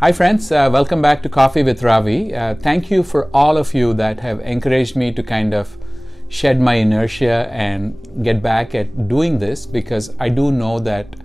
Hi, friends. Uh, welcome back to Coffee with Ravi. Uh, thank you for all of you that have encouraged me to kind of shed my inertia and get back at doing this because I do know that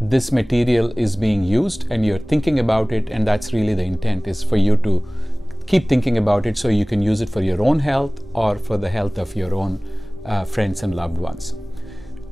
this material is being used and you're thinking about it, and that's really the intent is for you to keep thinking about it so you can use it for your own health or for the health of your own uh, friends and loved ones.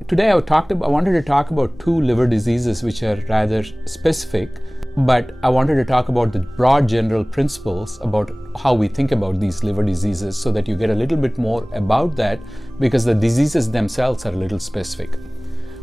Today I, talked about, I wanted to talk about two liver diseases which are rather specific, but I wanted to talk about the broad general principles about how we think about these liver diseases so that you get a little bit more about that because the diseases themselves are a little specific.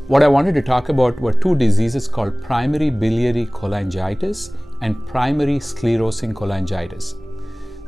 What I wanted to talk about were two diseases called primary biliary cholangitis and primary sclerosing cholangitis.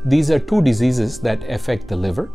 These are two diseases that affect the liver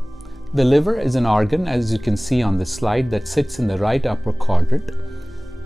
the liver is an organ, as you can see on the slide, that sits in the right upper quadrant.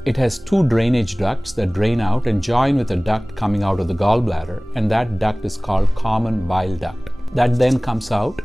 It has two drainage ducts that drain out and join with a duct coming out of the gallbladder, and that duct is called common bile duct. That then comes out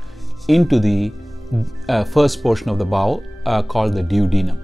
into the uh, first portion of the bowel uh, called the duodenum.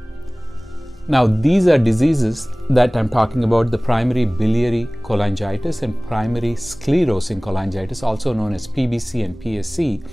Now, these are diseases that I'm talking about the primary biliary cholangitis and primary sclerosing cholangitis, also known as PBC and PSC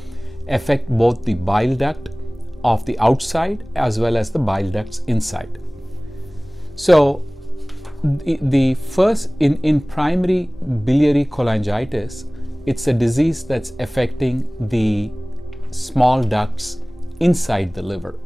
affect both the bile duct of the outside as well as the bile ducts inside. So, the, the first in, in primary biliary cholangitis, it's a disease that's affecting the small ducts inside the liver.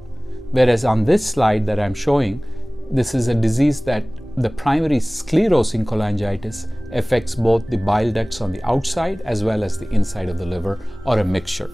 Whereas on this slide that I'm showing, this is a disease that the primary sclerosing cholangitis affects both the bile ducts on the outside as well as the inside of the liver or a mixture.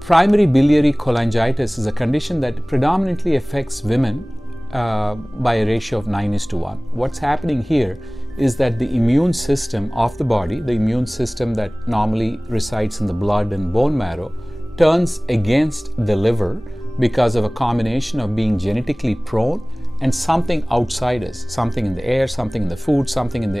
Primary biliary cholangitis is a condition that predominantly affects women uh, by a ratio of 9 is to 1. What's happening here is that the immune system of the body, the immune system that normally resides in the blood and bone marrow, turns against the liver because of a combination of being genetically prone and something outside us, something in the air, something in the food, something in the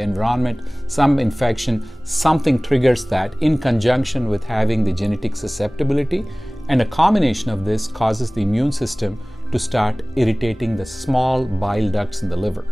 environment, some infection, something triggers that in conjunction with having the genetic susceptibility. And a combination of this causes the immune system to start irritating the small bile ducts in the liver.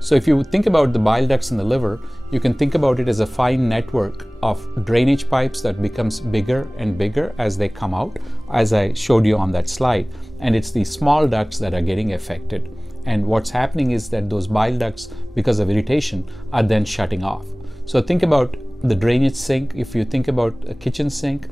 So, if you think about the bile ducts in the liver, you can think about it as a fine network of drainage pipes that becomes bigger and bigger as they come out, as I showed you on that slide. And it's these small ducts that are getting affected. And what's happening is that those bile ducts, because of irritation, are then shutting off. So think about the drainage sink. If you think about a kitchen sink,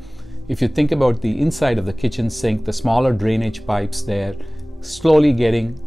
if you think about the inside of the kitchen sink, the smaller drainage pipes there slowly getting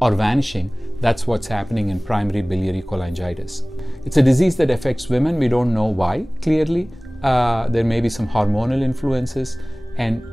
or vanishing, that's what's happening in primary biliary cholangitis. It's a disease that affects women. We don't know why clearly. Uh, there may be some hormonal influences, and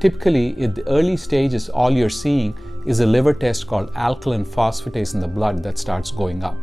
typically, in the early stages, all you're seeing is a liver test called alkaline phosphatase in the blood that starts going up.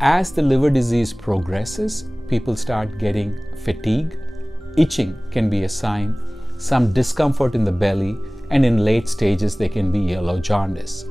As the liver disease progresses, people start getting fatigue, itching can be a sign, some discomfort in the belly, and in late stages, they can be yellow jaundice.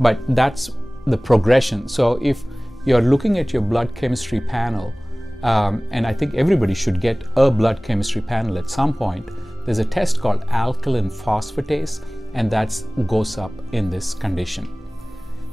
But that's the progression. So if you're looking at your blood chemistry panel, um, and I think everybody should get a blood chemistry panel at some point, there's a test called alkaline phosphatase and that goes up in this condition.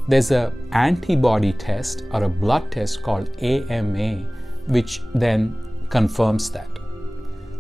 There's a antibody test or a blood test called AMA which then confirms that.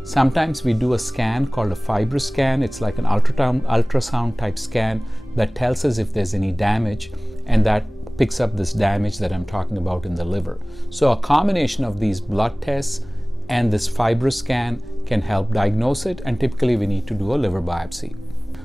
Sometimes we do a scan called a FibroScan. It's like an ultrasound, type scan that tells us if there's any damage and that picks up this damage that I'm talking about in the liver. So a combination of these blood tests and this FibroScan can help diagnose it and typically we need to do a liver biopsy.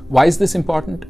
Why is this important?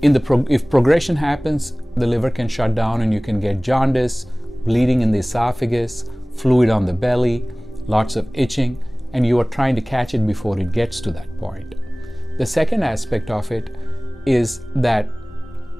In the pro- if progression happens, the liver can shut down and you can get jaundice, bleeding in the esophagus, fluid on the belly, lots of itching, and you are trying to catch it before it gets to that point. The second aspect of it is that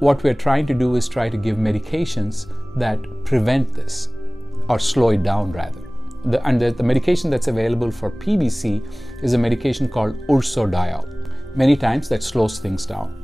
what we're trying to do is try to give medications that prevent this or slow it down rather. The, and the, the medication that's available for PBC is a medication called ursodiol many times that slows things down.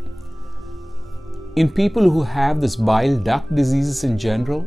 In people who have this bile duct diseases in general,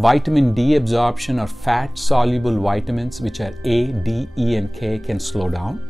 vitamin D absorption or fat soluble vitamins, which are A, D, E, and K, can slow down.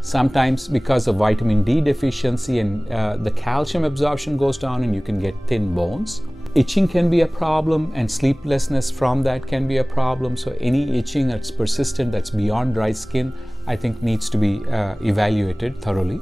Sometimes, because of vitamin D deficiency and uh, the calcium absorption goes down, and you can get thin bones. itching can be a problem and sleeplessness from that can be a problem so any itching that's persistent that's beyond dry skin i think needs to be uh, evaluated thoroughly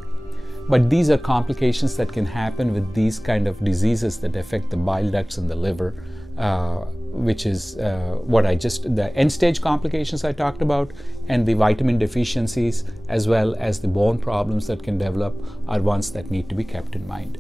but these are complications that can happen with these kind of diseases that affect the bile ducts and the liver uh, which is uh, what I just the end stage complications I talked about, and the vitamin deficiencies as well as the bone problems that can develop are ones that need to be kept in mind.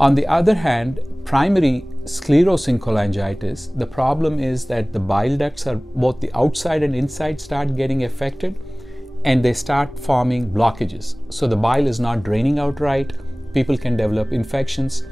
On the other hand, primary sclerosing cholangitis, the problem is that the bile ducts are both the outside and inside start getting affected and they start forming blockages. So the bile is not draining out right, people can develop infections.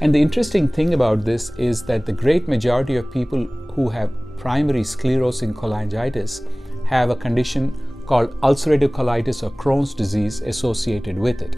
And the interesting thing about this is that the great majority of people who have primary sclerosing cholangitis have a condition called ulcerative colitis or Crohn's disease associated with it.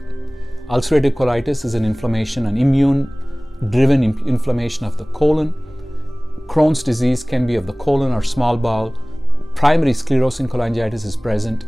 Ulcerative colitis is an inflammation, an immune driven inflammation of the colon. Crohn's disease can be of the colon or small bowel. Primary sclerosing cholangitis is present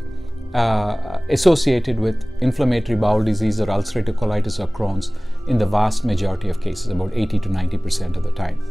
uh, associated with inflammatory bowel disease or ulcerative colitis or Crohn's in the vast majority of cases, about 80 to 90% of the time.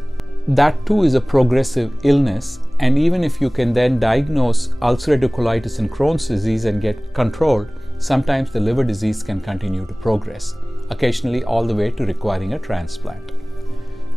That too is a progressive illness, and even if you can then diagnose ulcerative colitis and Crohn's disease and get controlled, sometimes the liver disease can continue to progress, occasionally all the way to requiring a transplant.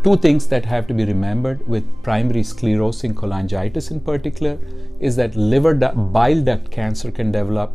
Two things that have to be remembered with primary sclerosing cholangitis in particular is that liver bile duct cancer can develop,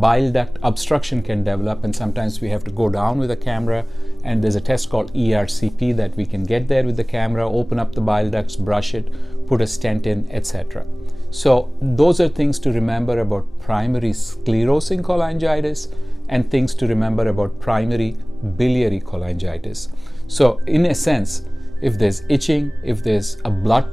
bile duct obstruction can develop, and sometimes we have to go down with a camera and there's a test called ERCP that we can get there with the camera, open up the bile ducts, brush it, put a stent in, etc. So those are things to remember about primary sclerosing cholangitis and things to remember about primary biliary cholangitis. So in a sense, if there's itching, if there's a blood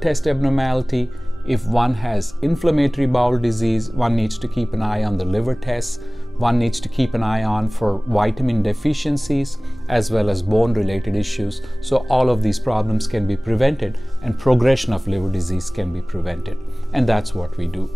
test abnormality, if one has inflammatory bowel disease, one needs to keep an eye on the liver tests. One needs to keep an eye on for vitamin deficiencies as well as bone related issues. So, all of these problems can be prevented and progression of liver disease can be prevented and that's what we do.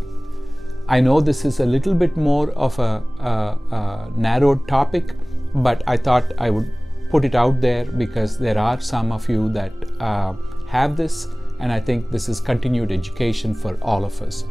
I know this is a little bit more of a, a, a narrowed topic, but I thought I would put it out there because there are some of you that uh, have this, and I think this is continued education for all of us.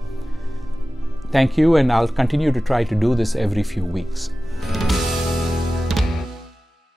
Thank you, and I'll continue to try to do this every few weeks.